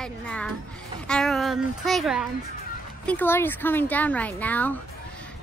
right now at our um, playground. I think Lori's coming down right now.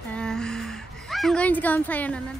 Uh, I'm going to go and play on another.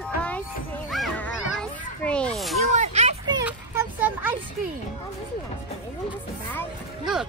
Want ice cream now. ice cream. You want ice cream? Have some ice cream. Oh, this is ice cream. Isn't this a bag? Look.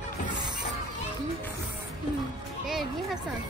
There, you have some.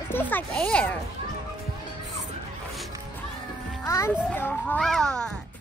It tastes like air. I'm so hot.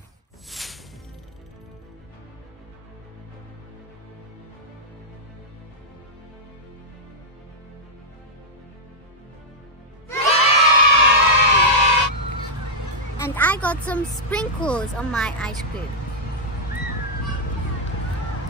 I got some sprinkles on my ice cream.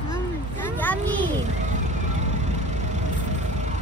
Mm, yummy.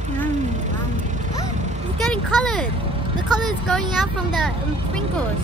Yummy, yummy. It's getting colored. The color is going out from the um, sprinkles.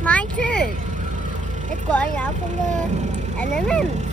Mine too. It's going out from the M&Ms.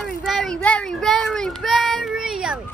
Very, very, very, very, very, yummy.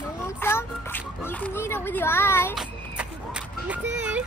You want some? You can eat it with your eyes. You too.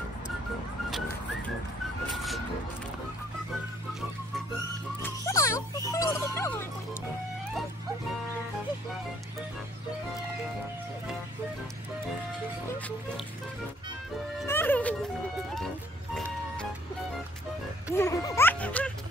the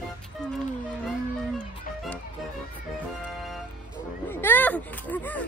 mm.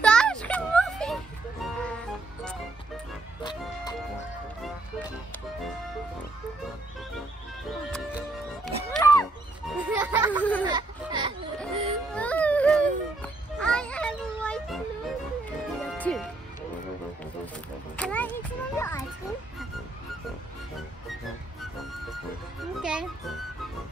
Daar is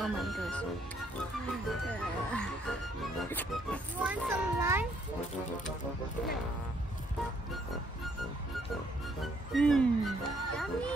oh my gosh. Want some mine? Mmm. Yummy.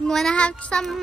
You wanna have some of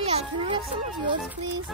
Oh yeah, can we have some juice, please?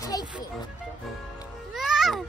Taking. Ah!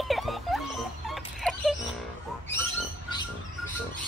Fine.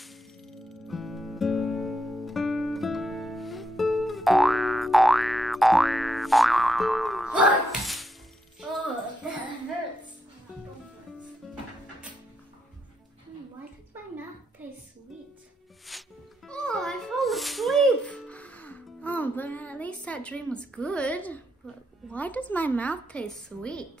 Dream was good, but why does my mouth taste sweet?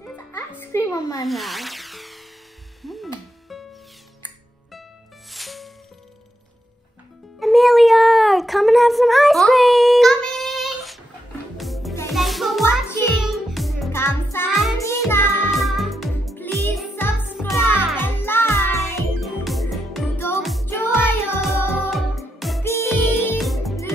There's ice cream on my mouth. Mm.